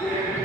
Yeah.